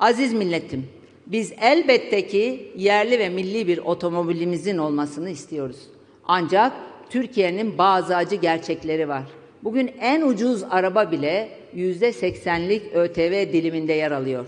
Aziz milletim, biz elbette ki yerli ve milli bir otomobilimizin olmasını istiyoruz. Ancak Türkiye'nin bazı acı gerçekleri var. Bugün en ucuz araba bile yüzde seksenlik ÖTV diliminde yer alıyor.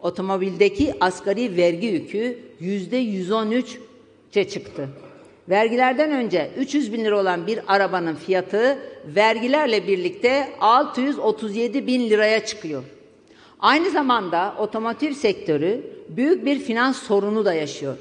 Otomobildeki asgari vergi yükü yüzde 113'e çıktı. Vergilerden önce 300 bin lira olan bir arabanın fiyatı vergilerle birlikte 637 bin liraya çıkıyor. Aynı zamanda otomotiv sektörü büyük bir finans sorunu da yaşıyor.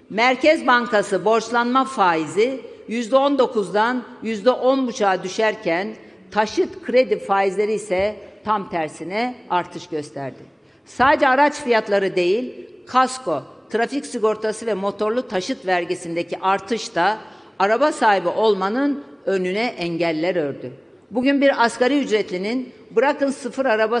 Merkez Bankası borçlanma faizi %19'dan %10,5'a düşerken taşıt kredi faizleri ise tam tersine artış gösterdi. Sadece araç fiyatları değil, kasko, trafik sigortası ve motorlu taşıt vergisindeki artış da araba sahibi olmanın önüne engeller ördü. Bugün bir asgari ücretlinin bırakın sıfır araba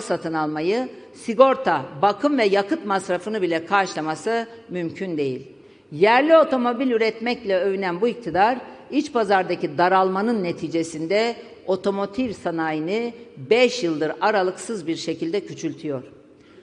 satın almayı, sigorta, bakım ve yakıt masrafını bile karşılaması mümkün değil. Yerli otomobil üretmekle övünen bu iktidar, iç pazardaki daralmanın neticesinde otomotiv sanayini 5 yıldır aralıksız bir şekilde küçültüyor.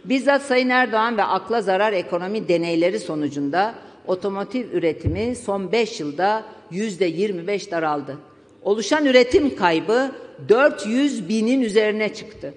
Bizzat Sayın Erdoğan ve akla zarar ekonomi deneyleri sonucunda otomotiv üretimi son 5 yılda yüzde 25 daraldı. Oluşan üretim kaybı 400 binin üzerine çıktı.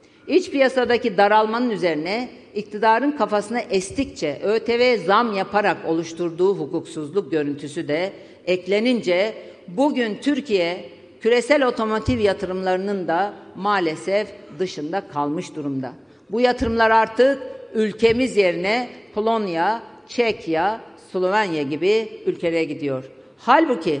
İç piyasadaki daralmanın üzerine iktidarın kafasına estikçe ÖTV zam yaparak oluşturduğu hukuksuzluk görüntüsü de eklenince bugün Türkiye küresel otomotiv yatırımlarının da maalesef dışında kalmış durumda. Bu yatırımlar artık ülkemiz yerine Polonya, Çekya, Slovenya gibi ülkelere gidiyor. Halbuki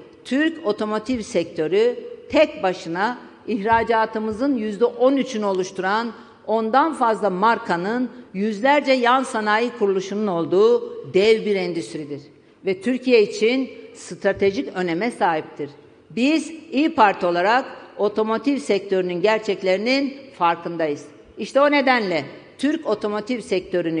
Türk otomotiv sektörü tek başına ihracatımızın yüzde on üçünü oluşturan ondan fazla markanın yüzlerce yan sanayi kuruluşunun olduğu dev bir endüstridir. Ve Türkiye için stratejik öneme sahiptir. Biz İyi Parti olarak otomotiv sektörünün gerçeklerinin farkındayız. İşte o nedenle Türk otomotiv sektörünü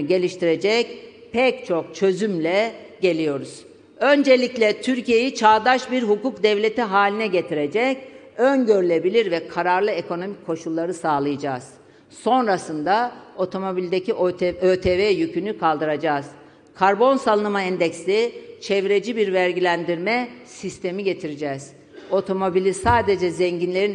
geliştirecek pek çok çözümle geliyoruz. Öncelikle Türkiye'yi çağdaş bir hukuk devleti haline getirecek, öngörülebilir ve kararlı ekonomik koşulları sağlayacağız. Sonrasında otomobildeki ÖTV yükünü kaldıracağız. Karbon salınımı endeksli, çevreci bir vergilendirme sistemi getireceğiz. Otomobili sadece zenginlerin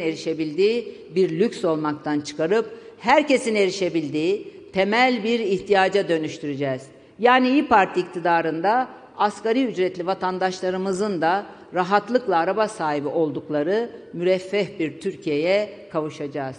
erişebildiği bir lüks olmaktan çıkarıp herkesin erişebildiği temel bir ihtiyaca dönüştüreceğiz. Yani İyi Parti iktidarında asgari ücretli vatandaşlarımızın da rahatlıkla araba sahibi oldukları müreffeh bir Türkiye'ye kavuşacağız.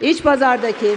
İç pazardaki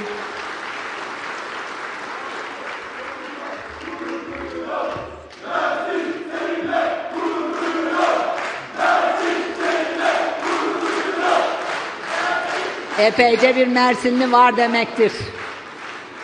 epeyce bir Mersinli var demektir.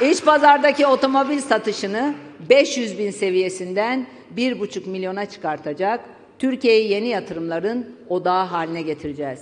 İç pazardaki otomobil satışını 500 bin seviyesinden 1,5 milyona çıkartacak, Türkiye'yi yeni yatırımların odağı haline getireceğiz.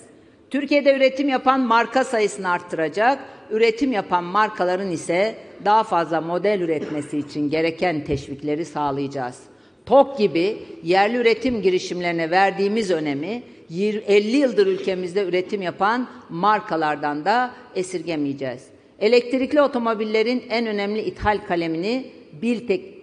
Türkiye'de üretim yapan marka sayısını arttıracak, üretim yapan markaların ise daha fazla model üretmesi için gereken teşvikleri sağlayacağız. TOK gibi yerli üretim girişimlerine verdiğimiz önemi 50 yıldır ülkemizde üretim yapan markalardan da esirgemeyeceğiz. Elektrikli otomobillerin en önemli ithal kalemini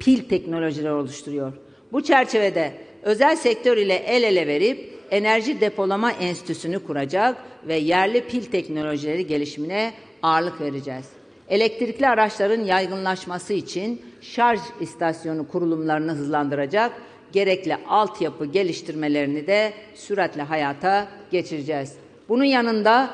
pil teknolojileri oluşturuyor. Bu çerçevede özel sektör ile el ele verip enerji depolama enstitüsünü kuracak ve yerli pil teknolojileri gelişimine ağırlık vereceğiz. Elektrikli araçların yaygınlaşması için şarj istasyonu kurulumlarını hızlandıracak, gerekli altyapı geliştirmelerini de süratle hayata geçireceğiz. Bunun yanında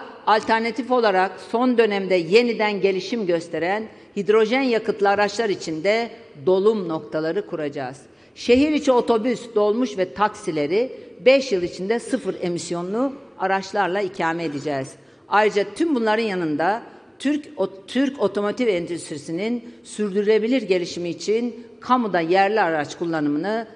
alternatif olarak son dönemde yeniden gelişim gösteren hidrojen yakıtlı araçlar için de dolum noktaları kuracağız. Şehir içi otobüs, dolmuş ve taksileri 5 yıl içinde sıfır emisyonlu araçlarla ikame edeceğiz. Ayrıca tüm bunların yanında Türk, o, Türk otomotiv endüstrisinin sürdürülebilir gelişimi için kamuda yerli araç kullanımını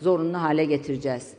zorunlu hale getireceğiz.